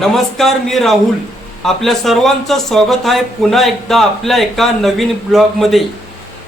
नमस्कार मी राहुल. आपल्या सर्वांचं स्वागत आहे पुन्हा एकदा आपल्या एका नवीन ब्लॉगमध्ये.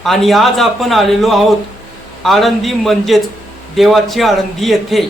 आणि आज आपण आलेलो आहोत आळंदी म्हणजेच देवाची आळंदी येथे.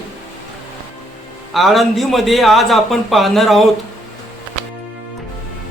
आळंदीमध्ये आज आपण पाहणार आहोत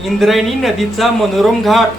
इंद्रायणी नदीचा मनोरम घाट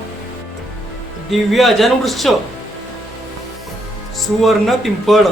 दिव्य अजन वृक्ष सुवर्ण पिंपळ.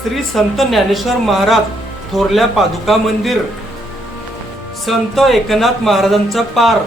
श्री संत ज्ञानेश्वर महाराज थोरल्या पादुका मंदिर. संत एकनाथ महाराजांचा पार.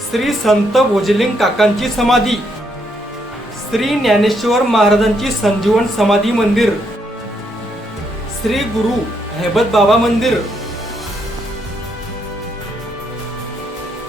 श्री संत भोजलिंग काकांची समाधी. श्री ज्ञानेश्वर महाराजांची संजीवन समाधी मंदिर. श्री गुरु हैबत बाबा मंदिर.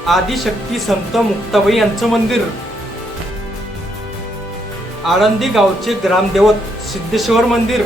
आदिशक्ती संत मुक्ताबाई यांचं मंदिर. आळंदी गावचे ग्रामदेवत सिद्धेश्वर मंदिर.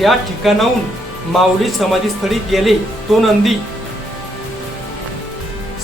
ज्या ठिकाणाहून माऊली समाधीस्थळी गेले तो नंदी.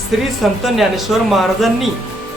श्री संत ज्ञानेश्वर महाराजांनी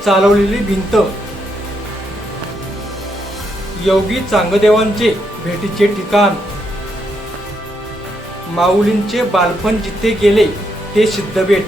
चालवलेली भिंत. योगी चांगदेवांचे भेटीचे ठिकाण. माऊलींचे बालपण जिथे गेले ते सिद्धबेट.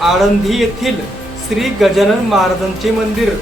आळंदी येथील श्री गजानन महाराजांचे मंदिर.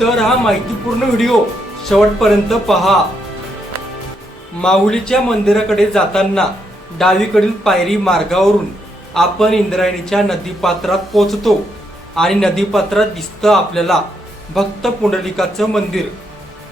तर हा माहितीपूर्ण व्हिडिओ शेवटपर्यंत पहा. माऊलीच्या मंदिराकडे जाताना डावीकडील पायरी मार्गावरून आपण इंद्रायणीच्या नदीपात्रात पोचतो आणि नदीपात्रात दिसतं आपल्याला भक्त पुंडलिकाचं मंदिर.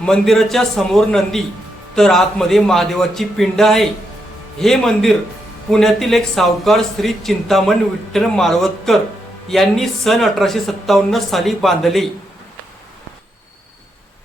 मंदिराच्या समोर नंदी तर आतमध्ये महादेवाची पिंड आहे. हे मंदिर पुण्यातील एक सावकार श्री चिंतामण विठ्ठल माळवतकर यांनी सन अठराशे सत्तावन्न साली बांधले.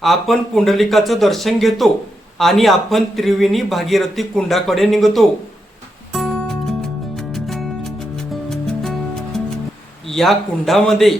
आपण पुंडलिकाचं दर्शन घेतो. आणि आपण त्रिवेणी भागीरथी कुंडाकडे निघतो. या कुंडामध्ये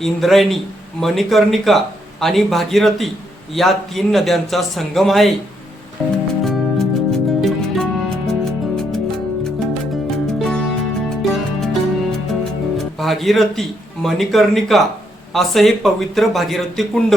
इंद्रायणी मणिकर्णिका आणि भागीरथी या तीन नद्यांचा संगम आहे. भागीरथी मणिकर्णिका असं हे पवित्र भागीरथी कुंड.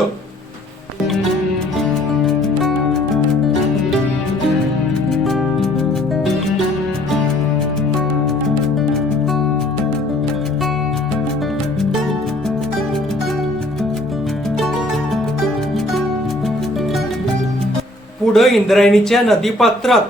पुढं इंद्रायणीच्या नदीपात्रात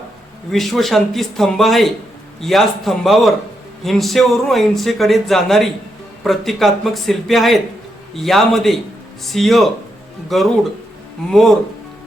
विश्वशांती स्तंभ आहे. या स्तंभावर हिंसेवरून अहिंसेकडे जाणारी प्रतिकात्मक शिल्पे आहेत. यामध्ये सिंह गरुड मोर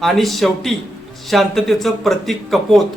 आणि शेवटी शांततेचं प्रतीक कपोत.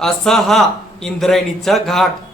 असा हा इंद्रायणीचा घाट.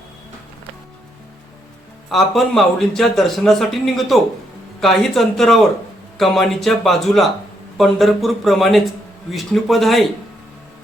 आपण माऊलींच्या दर्शनासाठी निघतो. काहीच अंतरावर कमानीच्या बाजूला पंढरपूर प्रमाणेच विष्णुपद आहे.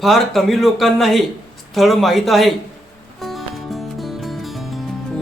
फार कमी लोकांना हे स्थळ माहीत आहे.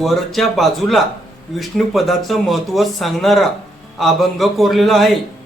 वरच्या बाजूला विष्णुपदाचं महत्त्व सांगणारा अभंग कोरलेला आहे.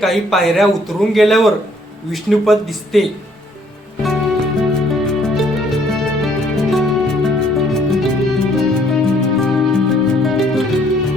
काही पायऱ्या उतरून गेल्यावर विष्णुपद दिसते.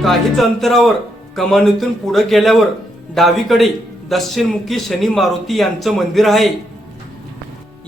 काहीच अंतरावर कमानीतून पुढे गेल्यावर डावीकडे दक्षिणमुखी शनी मारुती यांचं मंदिर आहे.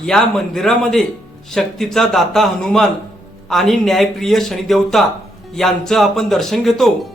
या मंदिरामध्ये शक्तीचा दाता हनुमान आणि न्यायप्रिय शनिदेवता यांचं आपण दर्शन घेतो.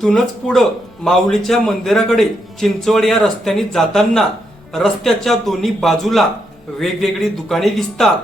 इथूनच पुढं माऊलीच्या मंदिराकडे चिंचवड या रस्त्याने जाताना रस्त्याच्या दोन्ही बाजूला वेगवेगळी दुकाने दिसतात.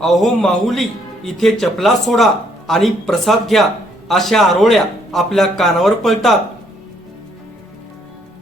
अहो माऊली इथे चपला सोडा आणि प्रसाद घ्या अशा आरोळ्या आपल्या कानावर पळतात.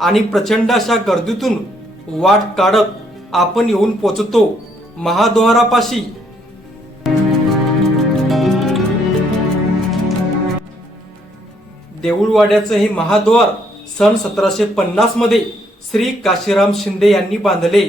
आणि प्रचंड अशा गर्दीतून वाट काढत आपण येऊन पोचतो महाद्वारापाशी. देऊळवाड्याचं हे महाद्वार सन सतराशे पन्नासमध्ये श्री काशीराम शिंदे यांनी बांधले.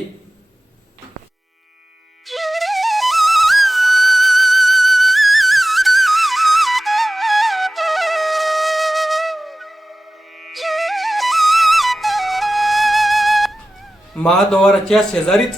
महाद्वाराच्या शेजारीच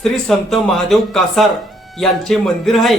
श्री संत महादेव कासार यांचे मंदिर आहे.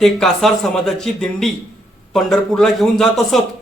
ते कासार समाजाची दिंडी पंढरपूरला घेऊन जात असत.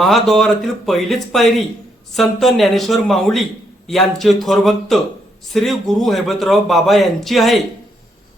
महाद्वारातील पहिलीच पायरी संत ज्ञानेश्वर माऊली यांचे थोरभक्त श्री गुरु हैबतराव बाबा यांची आहे.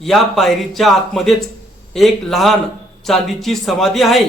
या पायरीच्या आतमध्येच एक लहान चांदीची समाधी आहे.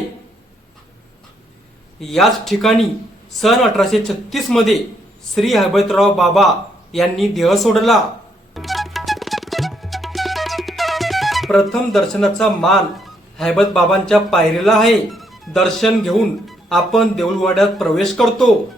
याच ठिकाणी सन अठराशे छत्तीसमध्ये श्री हैबतराव बाबा यांनी देह सोडला. प्रथम दर्शनाचा मान हैबत बाबांच्या पायरीला आहे. दर्शन घेऊन आपण देऊळवाड्यात प्रवेश करतो.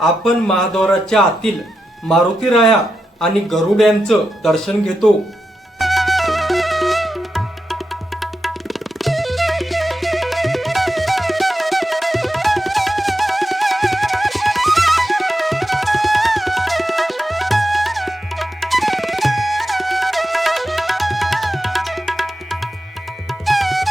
आपण महाद्वाराच्या आतील मारुती राया आणि गरुड्यांचं दर्शन घेतो.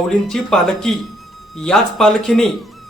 माऊलींची पालखी. याच पालखीने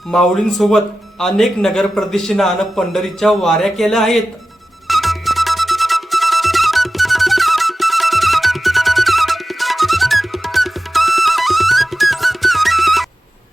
माऊलींसोबत अनेक नगर प्रदक्षिणा आणि पंढरीच्या वाऱ्या केल्या आहेत.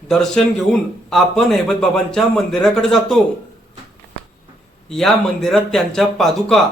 दर्शन घेऊन आपण हैबत बाबांच्या मंदिराकडे जातो. या मंदिरात त्यांच्या पादुका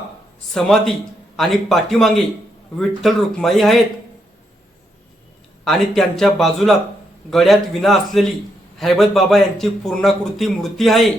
समाधी आणि पाठीमागे विठ्ठल रुक्माई आहेत. आणि त्यांच्या बाजूला गळ्यात विना असलेली हैबत बाबा यांची पूर्णाकृती मूर्ती आहे.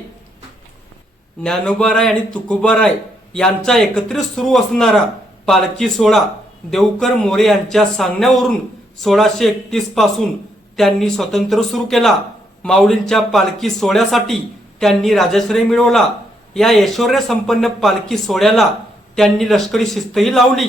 ज्ञानोबाराय आणि तुकोबाराय यांचा एकत्रित सुरू असणारा पालखी सोहळा देवकर मोरे यांच्या सांगण्यावरून सोळाशे एकतीसपासून त्यांनी स्वतंत्र सुरू केला. माऊलींच्या पालखी सोहळ्यासाठी त्यांनी राजाश्रय मिळवला. या ऐश्वर्य संपन्न पालखी सोहळ्याला त्यांनी लष्करी शिस्तही लावली.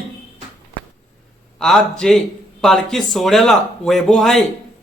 आज जे पालखी सोहळ्याला वैभव आहे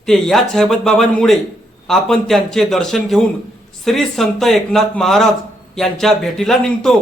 ते याच हैबतबाबांमुळे आपण त्यांचे दर्शन घेऊन श्री संत एकनाथ महाराज यांच्या भेटीला निघतो.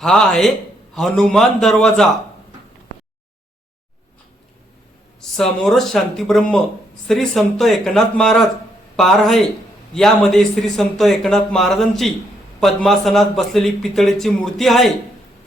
हा आहे हनुमान दरवाजा. समोरच शांतीब्रह्म श्री संत एकनाथ महाराज पार आहे. यामध्ये श्री संत एकनाथ महाराजांची पद्मासनात बसलेली पितळेची मूर्ती आहे.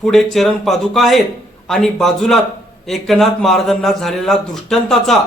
पुढे चरण पादुका आहेत. आणि बाजूला एकनाथ महाराजांना झालेला दृष्टांताचा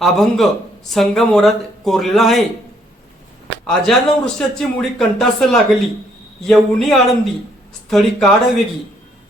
अभंग संगमोरात कोरलेला आहे. अजान वृक्षाची मुडी कंटास लागली येऊनी आनंदी स्थळी काढ वेगी.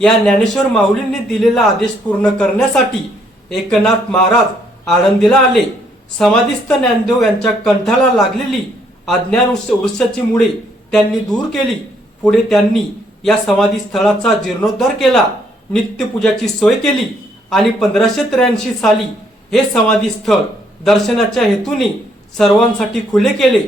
या ज्ञानेश्वर माऊलींनी दिलेला आदेश पूर्ण करण्यासाठी एकनाथ महाराज आळंदीला आले. समाधीस्थ ज्ञानदेव यांच्या कंठाला लागलेली अज्ञान वृक्षाची मुळे त्यांनी दूर केली. पुढे त्यांनी या समाधी स्थळाचा जीर्णोद्धार केला. नित्यपूजाची सोय केली आणि पंधराशे त्र्याऐंशी साली हे समाधी स्थळ दर्शनाच्या हेतूने सर्वांसाठी खुले केले.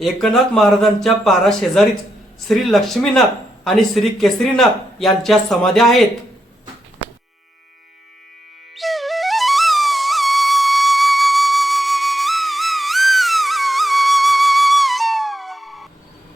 एकनाथ महाराजांच्या पारा शेजारीच श्री लक्ष्मीनाथ आणि श्री केसरीनाथ यांच्या समाध्या आहेत.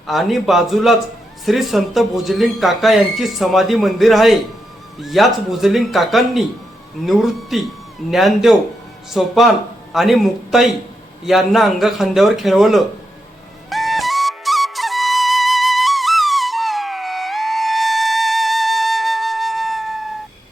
आणि बाजूलाच श्री संत भोजलिंग काका यांची समाधी मंदिर आहे. याच भोजलिंग काकांनी निवृत्ती ज्ञानदेव सोपान आणि मुक्ताई यांना अंगखांद्यावर खेळवलं.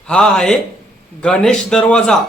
हा आहे गणेश दरवाजा.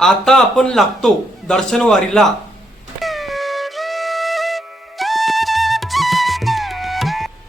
आता आपण लागतो दर्शनवारीला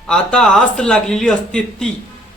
आता आस लागलेली असते ती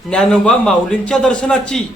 ज्ञानोबा माऊलींच्या दर्शनाची.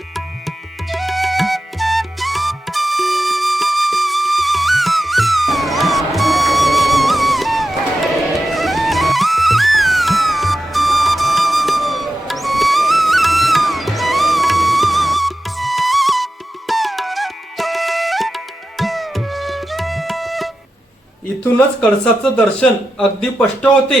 कळसाचं दर्शन अगदी स्पष्ट होते.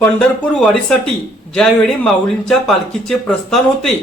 पंढरपूर वाडीसाठी ज्यावेळी माऊलींच्या पालखीचे प्रस्थान होते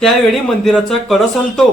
त्यावेळी मंदिराचा कळस हलतो.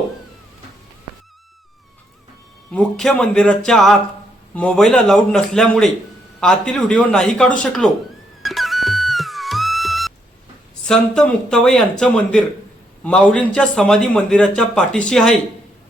मुख्य मंदिराच्या आत मोबाईल अलाउड नसल्यामुळे आतील व्हिडिओ नाही काढू शकलो. संत मुक्ताबाई यांचं मंदिर माऊलींच्या समाधी मंदिराच्या पाठीशी आहे.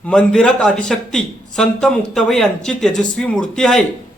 मंदिरात आदिशक्ती संत मुक्ताबाई यांची तेजस्वी मूर्ती आहे.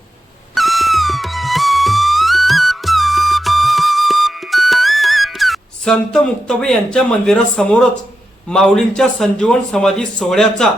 संत मुक्ताबाई यांच्या मंदिरासमोरच माऊलींच्या संजीवन समाधी सोहळ्याचा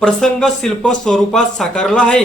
प्रसंग शिल्प स्वरूपात साकारला आहे.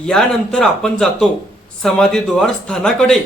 यानंतर आपण जातो समाधीद्वार स्थानाकडे.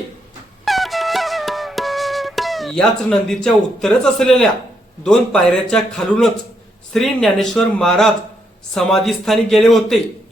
याच नंदीच्या उत्तरेच असलेल्या दोन पायऱ्याच्या खालूनच श्री ज्ञानेश्वर महाराज समाधीस्थानी गेले होते.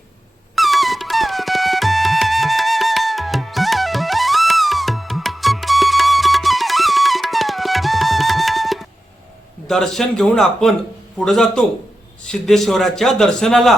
दर्शन घेऊन आपण पुढे जातो. सिद्धेश्वराच्या दर्शनाला.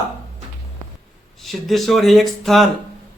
सिद्धेश्वर हे एक स्थान.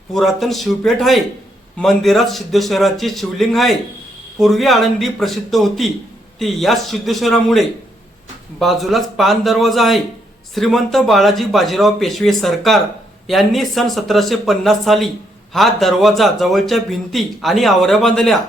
पुरातन शिवपेठ आहे. मंदिरात सिद्धेश्वराचे शिवलिंग आहे. पूर्वी आळंदी प्रसिद्ध होती. ती याच सिद्धेश्वरामुळे. बाजूलाच पान दरवाजा आहे. श्रीमंत बाळाजी बाजीराव पेशवे सरकार यांनी सन सतराशे पन्नास साली हा दरवाजा जवळच्या भिंती आणि आवऱ्या बांधल्या.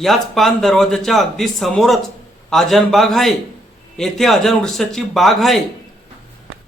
याच पान दरवाजाच्या अगदी समोरच आजान बाग आहे. येथे अजान वृक्षाची बाग आहे.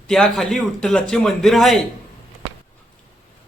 त्याखाली विठ्ठलाचे मंदिर आहे.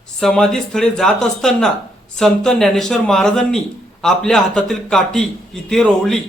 समाधीस्थळे जात असताना संत ज्ञानेश्वर महाराजांनी आपल्या हातातील काठी इथे रोवली.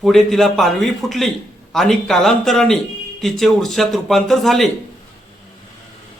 पुढे तिला पालवी फुटली आणि कालांतराने तिचे वृक्षात रूपांतर झाले.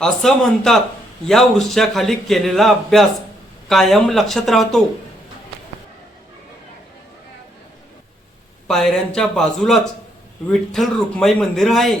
असं म्हणतात या वृक्षाखाली केलेला अभ्यास कायम लक्षात राहतो. पायऱ्यांच्या बाजूलाच विठ्ठल रुक्माई मंदिर आहे.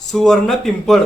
सुवर्ण पिंपळ.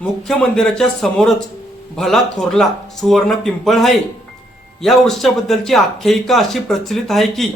मुख्य मंदिराच्या समोरच भला थोरला सुवर्ण पिंपळ आहे. या वृक्षाबद्दलची आख्यायिका अशी प्रचलित आहे की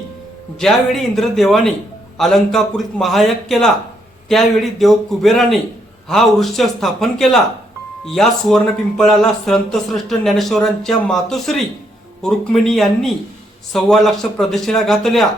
ज्यावेळी इंद्रदेवाने अलंकापुरीत महायज्ञ केला त्यावेळी देव कुबेराने हा वृक्ष स्थापन केला. या सुवर्ण पिंपळाला संतश्रेष्ठ ज्ञानेश्वरांच्या मातोश्री रुक्मिणी यांनी सव्वा लक्ष प्रदक्षिणा घातल्या.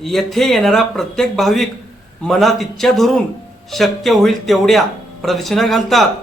येथे येणारा प्रत्येक भाविक मनात इच्छा धरून शक्य होईल तेवढ्या प्रदक्षिणा घालतात.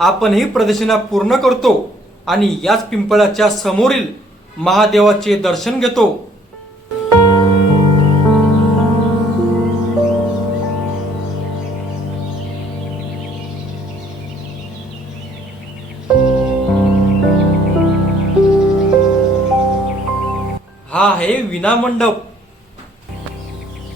आपण ही प्रदक्षिणा पूर्ण करतो आणि याच पिंपळाच्या समोरील महादेवाचे दर्शन घेतो. हा आहे विनामंडप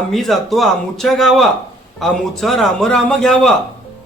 आम्ही जातो आमूच्या गावा. आमूचा राम राम घ्यावा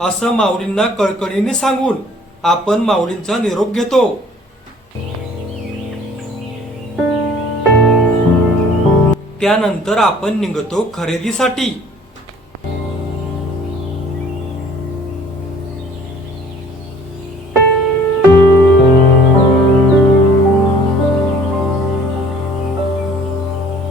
असं माऊलींना कळकळीने सांगून आपण माऊलींचा निरोप घेतो. त्यानंतर आपण निघतो खरेदीसाठी.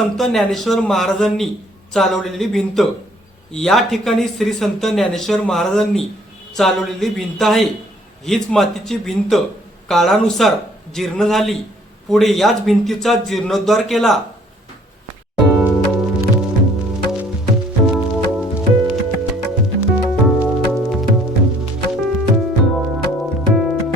संत ज्ञानेश्वर महाराजांनी चालवलेली भिंत. या ठिकाणी श्री संत ज्ञानेश्वर महाराजांनी चालवलेली भिंत आहे. हीच मातीची भिंत. काळानुसार जीर्ण झाली. पुढे याच भिंतीचा जीर्णोद्धार केला.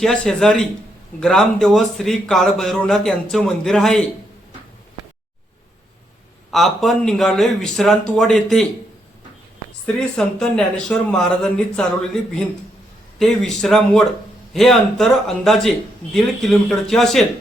भिंतीच्या शेजारी ग्रामदेव श्री काळभैरवनाथ यांचं मंदिर आहे. आपण निघालोय विश्रांतवाड येथे. श्री संत ज्ञानेश्वर महाराजांनी चालवलेली भिंत ते विश्रामवड हे अंतर अंदाजे दीड किलोमीटरचे असेल.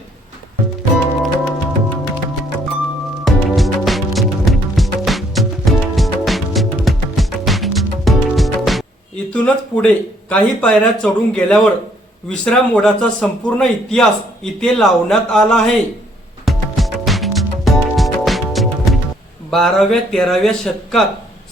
इथूनच पुढे काही पायऱ्या चढून गेल्यावर विश्राम ओढाचा संपूर्ण इतिहास इथे लावण्यात आला आहे. बाराव्या तेराव्या शतकात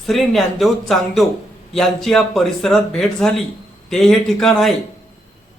श्री ज्ञानदेव चांगदेव यांची या परिसरात भेट झाली. ते हे ठिकाण आहे.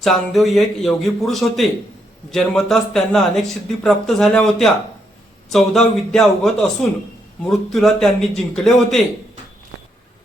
चांगदेव एक योगी पुरुष होते. जन्मताच त्यांना अनेक सिद्धी प्राप्त झाल्या होत्या. चौदा विद्या अवगत असून मृत्यूला त्यांनी जिंकले होते.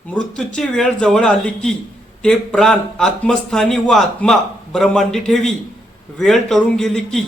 मृत्यूची वेळ जवळ आली की ते प्राण आत्मस्थानी व आत्मा ब्रह्मांडी ठेवी. वेळ टळून गेली की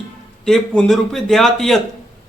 ते पुनरुपे देहात येत.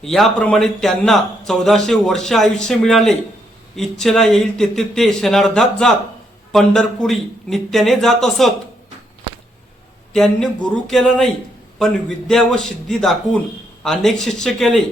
याप्रमाणे त्यांना चौदाशे वर्ष आयुष्य मिळाले. इच्छेला येईल तेथे ते क्षणार्धात जात. पंढरपुरी नित्याने जात असत. त्यांनी गुरु केला नाही पण विद्या व सिद्धी दाखवून अनेक शिष्य केले.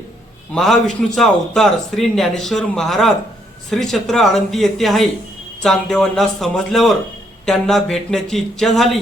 महाविष्णूचा अवतार श्री ज्ञानेश्वर महाराज श्री छत्र आळंदी येथे आहे. चांगदेवांना समजल्यावर त्यांना भेटण्याची इच्छा झाली.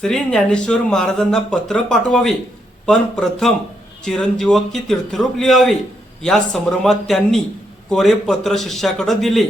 श्री ज्ञानेश्वर महाराजांना पत्र पाठवावे पण प्रथम चिरंजीवकी तीर्थरूप लिहावे. या संभ्रमात त्यांनी कोरे पत्र शिष्याकडे दिले.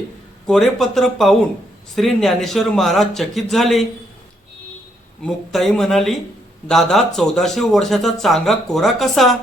कोरे पत्र पाहून श्री ज्ञानेश्वर महाराज चकित झाले. मुक्ताई म्हणाली दादा चौदाशे वर्षाचा चांगा कोरा कसा?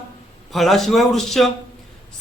फळाशिवाय वृक्ष.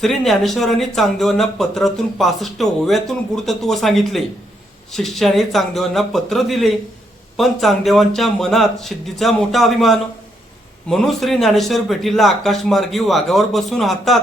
श्री ज्ञानेश्वरांनी चांगदेवांना पत्रातून पासष्ट ओव्यातून गुरुतत्व सांगितले. शिष्याने चांगदेवांना पत्र दिले पण चांगदेवांच्या मनात सिद्धीचा मोठा अभिमान. म्हणून श्री ज्ञानेश्वर भेटीला आकाशमार्गी वाघावर बसून हातात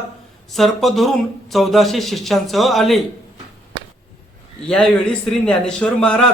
सर्प धरून चौदाशे शिष्यांसह आले. यावेळी श्री ज्ञानेश्वर महाराज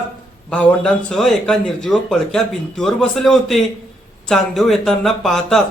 भावंडांसह एका निर्जीव पळक्या भिंतीवर बसले होते. चांगदेव येताना पाहताच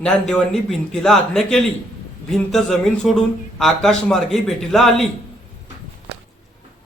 ज्ञानदेवांनी भिंतीला आज्ञा केली. भिंत जमीन सोडून आकाशमार्गी भेटीला आली.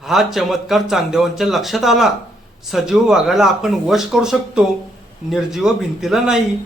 हा चमत्कार चांगदेवांच्या लक्षात आला. सजीव वाघाला आपण वश करू शकतो. निर्जीव भिंतीला नाही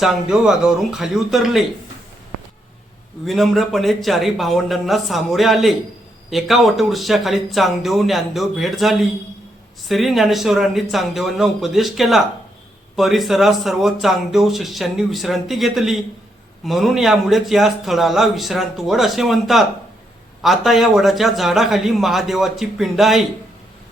चांगदेव वाघावरून खाली उतरले. विनम्रपणे चारी भावंडांना सामोरे आले. एका वटवृक्षाखाली चांगदेव ज्ञानदेव भेट झाली. श्री ज्ञानेश्वरांनी चांगदेवांना उपदेश केला. परिसरात सर्व चांगदेव शिष्यांनी विश्रांती घेतली. म्हणून यामुळेच या स्थळाला विश्रांतवड असे म्हणतात. आता या वडाच्या झाडाखाली महादेवाची पिंड आहे.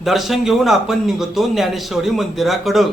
दर्शन घेऊन आपण निघतो ज्ञानेश्वरी मंदिराकडं.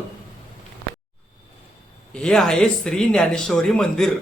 हे आहे श्री ज्ञानेश्वरी मंदिर.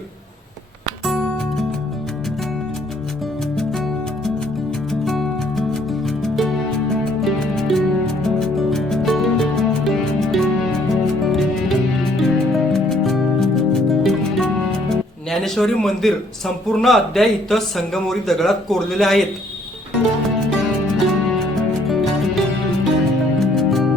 ज्ञानेश्वरी मंदिर संपूर्ण अध्याय इथं संगमोरी दगडात कोरलेले आहेत.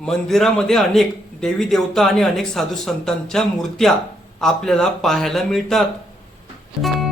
मंदिरामध्ये अनेक देवी देवता आणि अनेक साधू संतांच्या मूर्त्या आपल्याला पाहायला मिळतात.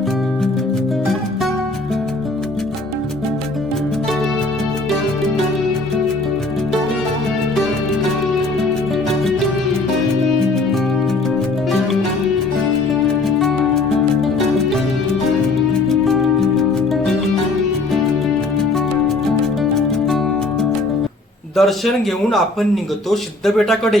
दर्शन घेऊन आपण निघतो सिद्धपेठाकडे.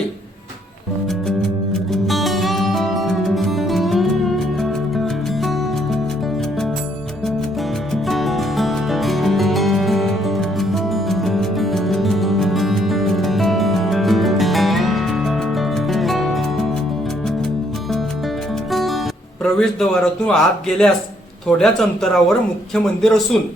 प्रवेशद्वारातून आत गेल्यास थोड्याच अंतरावर मुख्य मंदिर असून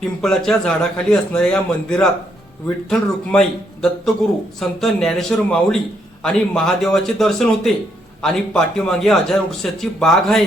पिंपळाच्या झाडाखाली असणाऱ्या या मंदिरात विठ्ठल रुक्माई दत्तगुरु संत ज्ञानेश्वर माऊली आणि महादेवाचे दर्शन होते आणि पाठीमागे हजार वृक्षाची बाग आहे.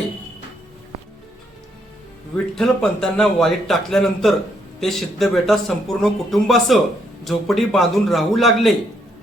विठ्ठल पंतांना वालीत टाकल्यानंतर ते सिद्ध बेटात संपूर्ण कुटुंबासह झोपडी बांधून राहू लागले.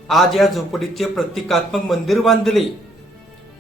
आज या झोपडीचे प्रतिकात्मक मंदिर बांधले.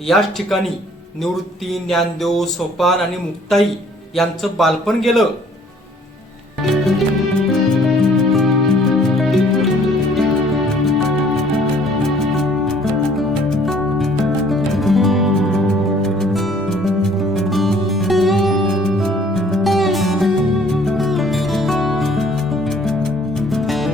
याच ठिकाणी निवृत्ती ज्ञानदेव सोपान आणि मुक्ताई यांचं बालपण गेलं.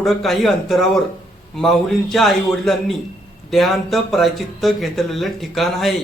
पुढं काही अंतरावर माहुलींच्या आई वडिलांनी देहांत प्रायचित्त घेतलेलं ठिकाण आहे.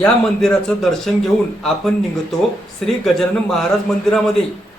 या मंदिराचं दर्शन घेऊन आपण निघतो श्री गजानन महाराज मंदिरामध्ये.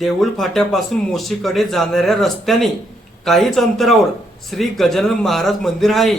देऊळ फाट्यापासून मोशीकडे जाणाऱ्या रस्त्याने काहीच अंतरावर श्री गजानन महाराज मंदिर आहे.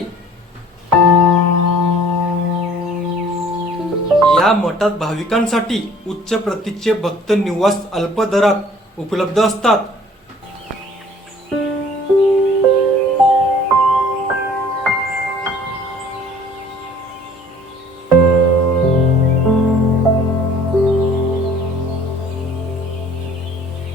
या मठात भाविकांसाठी उच्च प्रतीचे भक्त निवास अल्प दरात उपलब्ध असतात.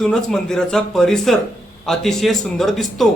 इथूनच मंदिराचा परिसर अतिशय सुंदर दिसतो.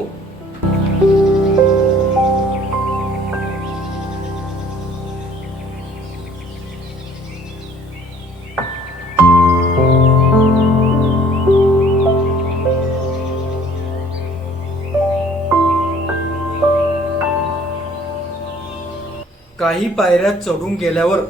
काही पायऱ्या चढून गेल्यावर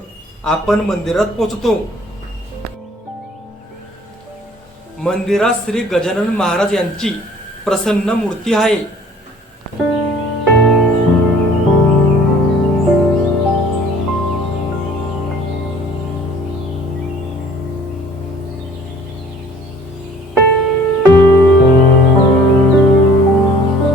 आपण मंदिरात पोचतो. मंदिरात श्री गजानन महाराज यांची प्रसन्न मूर्ती आहे.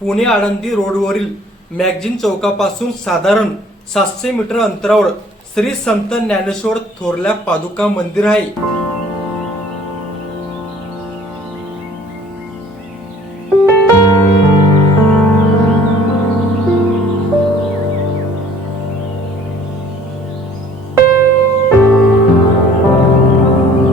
पुणे आळंदी रोडवरील मॅगझिन चौकापासून साधारण सातशे मीटर अंतरावर श्री संत ज्ञानेश्वर थोरल्या पादुका मंदिर आहे.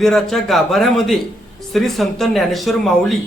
मंदिराच्या गाभाऱ्यामध्ये श्री संत ज्ञानेश्वर माऊली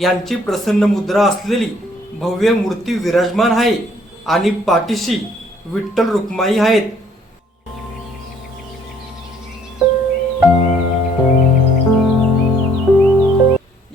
यांची प्रसन्न मुद्रा असलेली भव्य मूर्ती विराजमान आहे आणि पाठीशी विठ्ठल रुक्माई आहेत.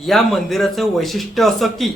या मंदिराचं वैशिष्ट्य असं की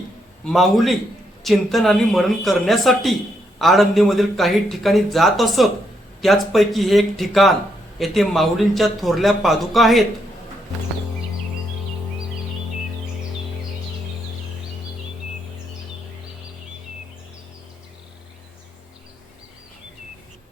माहुली चिंतन आणि मनन करण्यासाठी आळंदीमधील काही ठिकाणी जात असत. त्याचपैकी हे एक ठिकाण येथे माहुलींच्या थोरल्या पादुका आहेत.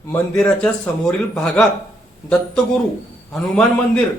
मंदिराच्या समोरील भागात दत्तगुरु हनुमान मंदिर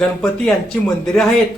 गणपती यांची मंदिरे आहेत.